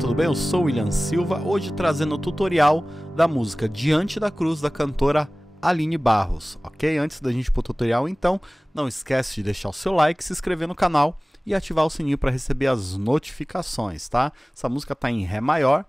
Tudo bem? Eu sou William Silva, hoje trazendo o tutorial da música Diante da Cruz da cantora Aline Barros, ok? Antes da gente ir pro tutorial, então, não esquece de deixar o seu like, se inscrever no canal e ativar o sininho para receber as notificações, tá? Essa música tá em Ré maior,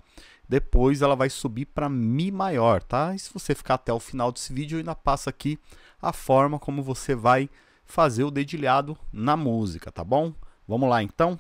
depois ela vai subir para Mi maior, tá? E se você ficar até o final desse vídeo, eu ainda passa aqui a forma como você vai fazer o dedilhado na música, tá bom? Vamos lá então?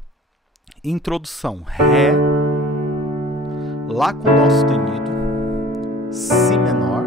Introdução: Ré, Lá com Dó sustenido, Si menor,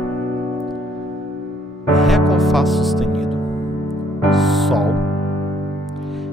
Ré com Fá sustenido, Sol.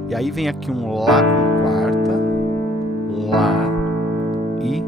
E aí vem aqui um Lá com quarta, Lá e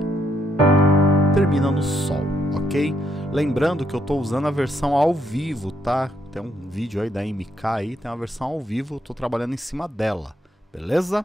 termina no Sol, ok? Lembrando que eu estou usando a versão ao vivo, tá? Tem um vídeo aí da MK aí, tem uma versão ao vivo, estou trabalhando em cima dela beleza?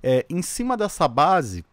É, em cima dessa base,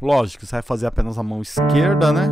lógico, você vai fazer apenas a mão esquerda, né?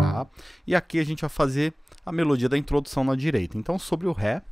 Tá? E aqui a gente vai fazer a melodia da introdução na direita. Então, sobre o Ré...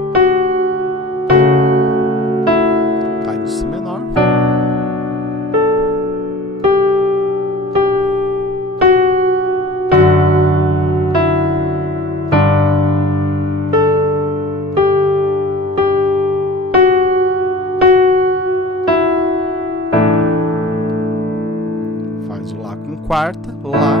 quarta, Lá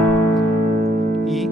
e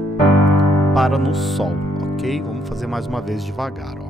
para no Sol, ok? Vamos fazer mais uma vez devagar, ó.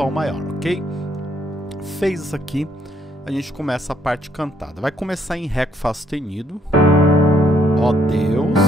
Sol maior, ok? Fez isso aqui, a gente começa a parte cantada. Vai começar em Ré com Fá sustenido. Ó Deus,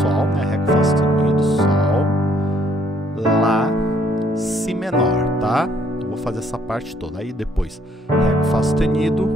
Sol, né? Ré com Fá sustenido, Sol, Lá, Si menor, tá? Vou fazer essa parte toda. Aí depois, Ré com Fá sustenido,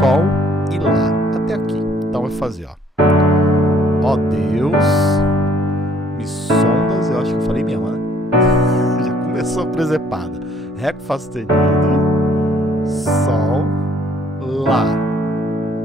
Sol e Lá. Até aqui. Então vai fazer, ó. Ó Deus, me sondas, eu acho que eu falei mesmo, né? Começou presepada. Ré com Fá sustenido, Sol, Lá,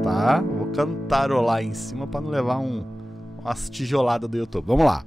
tá? Vou cantarolar em cima para não levar um, umas tijoladas do YouTube. Vamos lá.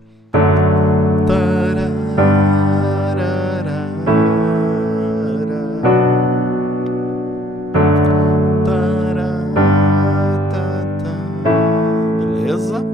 Beleza?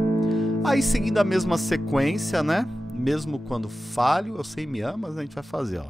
Aí seguindo a mesma sequência, né? Mesmo quando falho, eu sei me amas, a gente vai fazer, ó.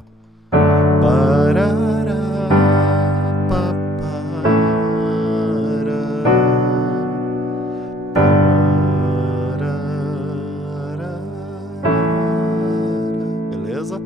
Beleza?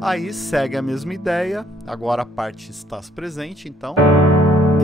Aí segue a mesma ideia, agora a parte estás presente, então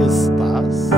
estás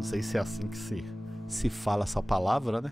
Não sei se é assim que se, se fala essa palavra, né?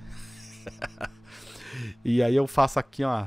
e aí eu faço aqui, ó,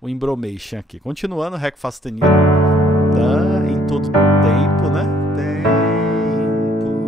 o embromation aqui. Continuando, Ré Fá sustenido, tá? Em todo tempo, né? Tempo,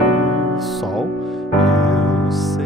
Sol, eu sei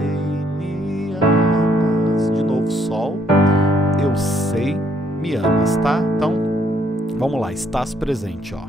me amas. De novo, Sol, eu sei me amas, tá? Então, Vamos lá, estás presente, ó.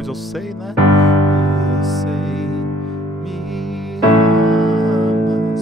Depois eu sei, né?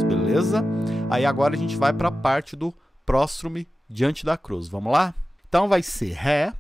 beleza? Aí agora a gente vai para a parte do próstrume diante da cruz. Vamos lá? Então vai ser Ré,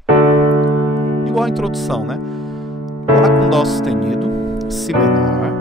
igual a introdução, né? Lá com Dó sustenido, Si menor,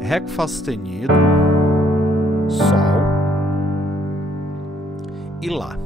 Ré com Fá sustenido, Sol e Lá.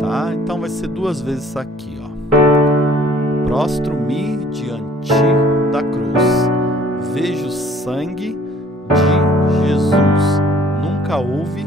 Tá? Então vai ser duas vezes isso aqui, ó. Prostro Mi diante da cruz. Vejo sangue de Jesus. Nunca houve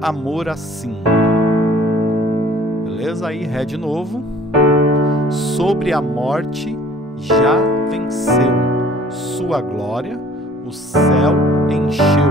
amor assim. Beleza? Aí, Ré de novo. Sobre a morte já venceu. Sua glória o céu encheu.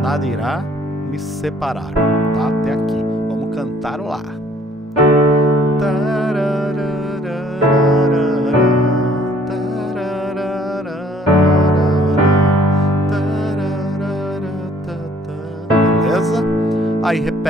Nada irá me separar. Tá? Até aqui. Vamos cantar o lá.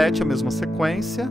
Repete a mesma sequência.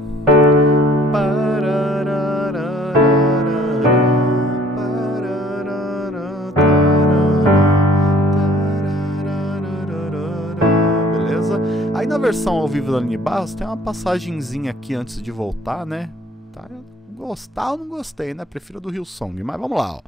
Beleza? Aí na versão ao vivo da Aline Barros tem uma passagenzinha aqui antes de voltar, né? Tá? Gostar ou não gostei, né? Prefiro do Rio Song. Mas vamos lá, ó.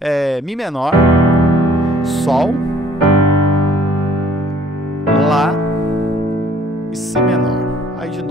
É, Mi menor, Sol,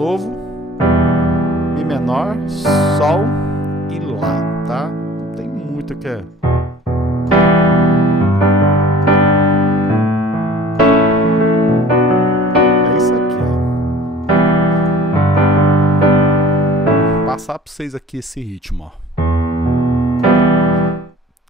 novo, Mi menor, Sol e Lá, tá? Tem muito que é. É isso aqui, ó. Passar pra vocês aqui esse ritmo, ó.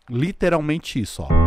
Literalmente isso, ó.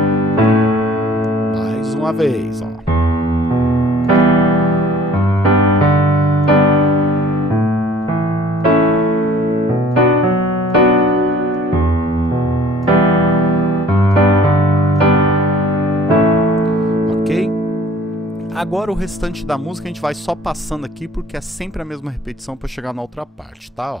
Agora o restante da música a gente vai só passando aqui porque é sempre a mesma repetição para chegar na outra parte, tá? Ó.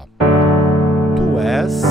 Tu és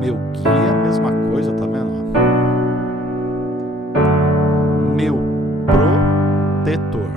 meu guia, mesma coisa, tá vendo? Meu protetor.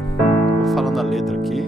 Vou falando a letra aqui.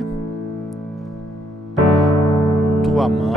Tua mão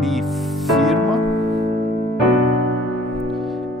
me firma.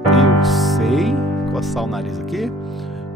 Eu sei. Coçar o nariz aqui.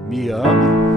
Me ama.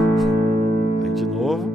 Novo.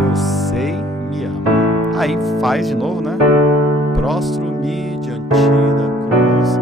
Eu sei, me ama. Aí faz de novo, né? Prostro-me diante da cruz.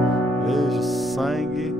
Vejo sangue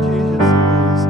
de Jesus.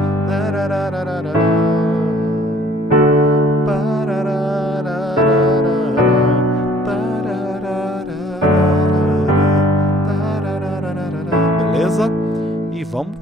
Beleza? E vamos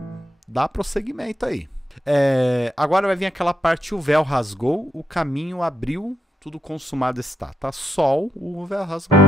dar prosseguimento aí. É, agora vai vir aquela parte, o véu rasgou, o caminho abriu, tudo consumado está, tá? Sol, o véu rasgou,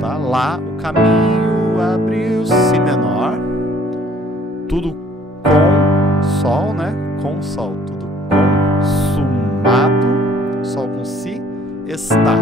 tá? Lá, o caminho abriu, si menor, tudo com sol, né? Com sol, tudo consumado, sol com si, está.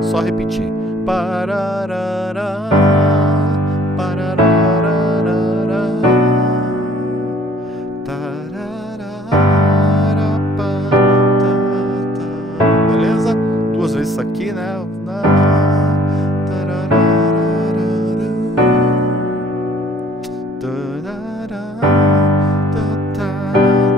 Só repetir. Pararará,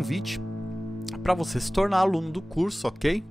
convite para você se tornar aluno do curso, ok?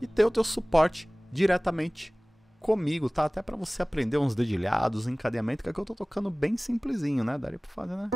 E ter o teu suporte diretamente comigo, tá? Até para você aprender uns dedilhados, encadeamento, que é que eu tô tocando bem simplesinho, né? Daria pra fazer, né?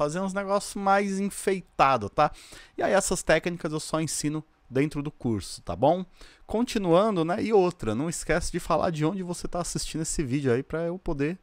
Fazer uns negócios mais enfeitados, tá? E aí essas técnicas eu só ensino dentro do curso, tá bom? Continuando, né? E outra, não esquece de falar de onde você está assistindo esse vídeo aí para eu poder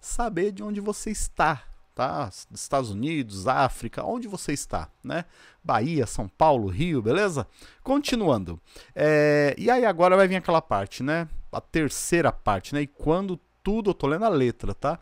saber de onde você está, tá? Estados Unidos, África, onde você está, né? Bahia, São Paulo, Rio, beleza? Continuando. É, e aí agora vai vir aquela parte, né? A terceira parte, né? E quando tudo, eu tô lendo a letra, tá?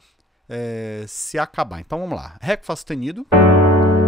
É, se acabar. Então vamos lá. Ré com Fá sustenido.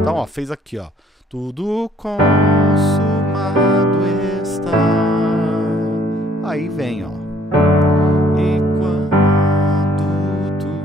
Então, ó, fez aqui, ó. Tudo consumado está. Aí vem, ó. E quando tudo.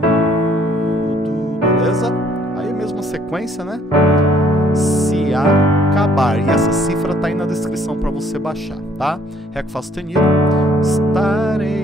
Beleza? Aí mesma sequência, né? Se acabar. E essa cifra tá aí na descrição para você baixar, tá? Ré com Fá sustenido. Estarei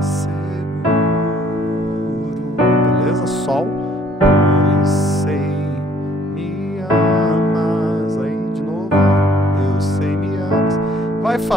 seguro.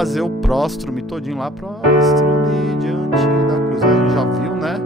Fazer o próstro-me todinho lá. Próstro-me diante da cruz. A gente já viu, né?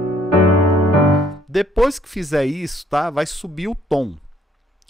Depois que fizer isso, tá? Vai subir o tom.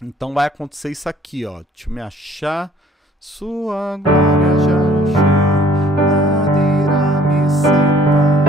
Então vai acontecer isso aqui, ó. Deixa eu me achar. Sua glória já encheu, me separar.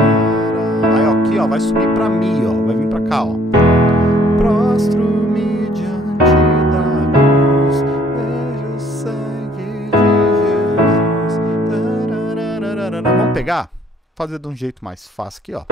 Aí, ó, aqui, ó, vai subir pra mim, ó. Vai vir pra cá, ó. Diante pegar? Fazer de um jeito mais fácil aqui, ó.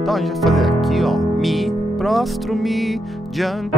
Então a gente vai fazer aqui, ó. Mi, prostro-me diante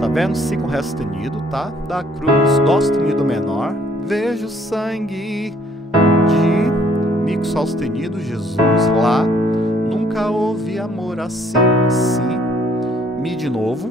Tá vendo? Si com Ré sustenido, tá? Da cruz, Dó sustenido menor. Vejo sangue de Mi com Sol sustenido, Jesus lá. Nunca houve amor assim, Si. Mi de novo.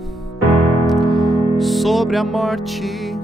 Sobre a morte,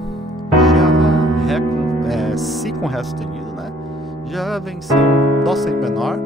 já Ré com, é, Si com Ré sustenido? Já venceu. Dó sustenido menor.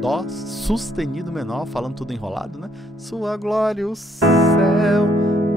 Dó sustenido menor, falando tudo enrolado, né? Sua glória, o céu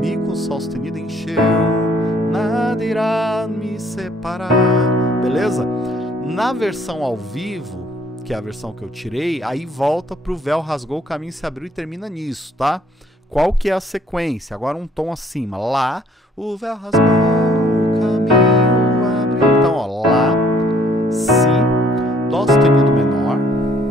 Mi com Sol sustenido encheu, nada irá me separar. Beleza? Na versão ao vivo, que é a versão que eu tirei, aí volta pro véu rasgou, o caminho se abriu e termina nisso, tá? Qual que é a sequência? Agora um tom acima. Lá, o véu rasgou,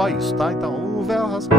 Só isso, tá? Então, o véu rasgou.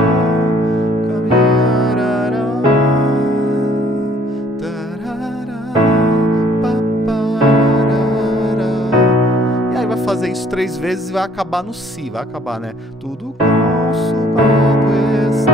E aí vai fazer isso três vezes e vai acabar no si, vai acabar, né? Tudo consumado está.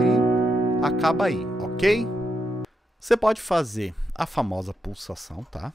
E acaba aí, ok? Você pode fazer a famosa pulsação, tá?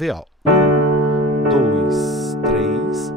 Ver, ó. Um, dois, três,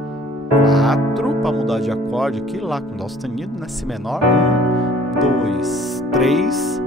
quatro, para mudar de acorde aqui, lá com Dó sustenido, né? Si menor. Um, dois, três,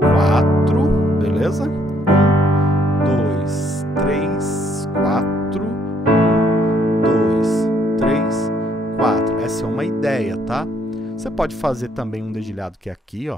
quatro, beleza? Um, dois, três, quatro. Um, dois, três, quatro. Essa é uma ideia, tá? Você pode fazer também um dedilhado que é aqui, ó.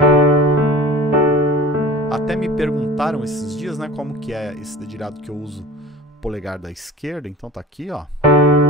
Até me perguntaram esses dias, né, como que é esse dedilhado que eu uso polegar da esquerda, então tá aqui, ó.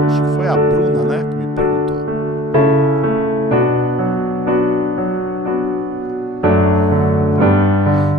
Acho que foi a Bruna, né, que me perguntou.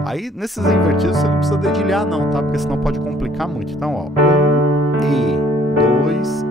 Aí, nesses invertidos, você não precisa dedilhar não, tá? Porque senão pode complicar muito. Então, ó, um E, dois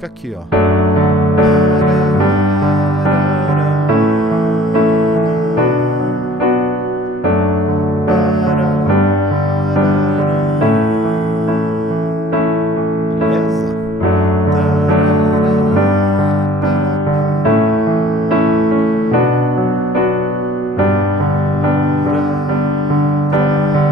fica aqui, ó.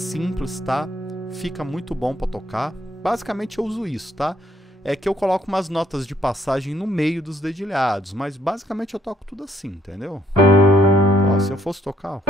Simples, tá? Fica muito bom para tocar. Basicamente eu uso isso, tá? É que eu coloco umas notas de passagem no meio dos dedilhados, mas basicamente eu toco tudo assim, entendeu? Ó, se eu fosse tocar, ó,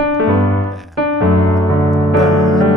é.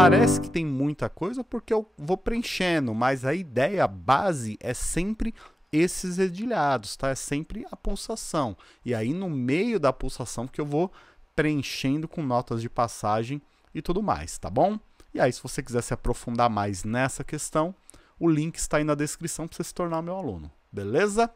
Parece que tem muita coisa porque eu vou preenchendo, mas a ideia, base é sempre esses dedilhados, tá? É sempre a pulsação. E aí no meio da pulsação que eu vou preenchendo com notas de passagem e tudo mais, tá bom? E aí se você quiser se aprofundar mais nessa questão, o link está aí na descrição para você se tornar meu aluno, beleza?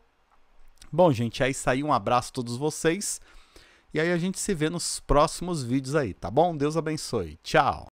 Bom, gente, é isso aí, um abraço a todos vocês. E aí a gente se vê nos próximos vídeos aí, tá bom? Deus abençoe. Tchau!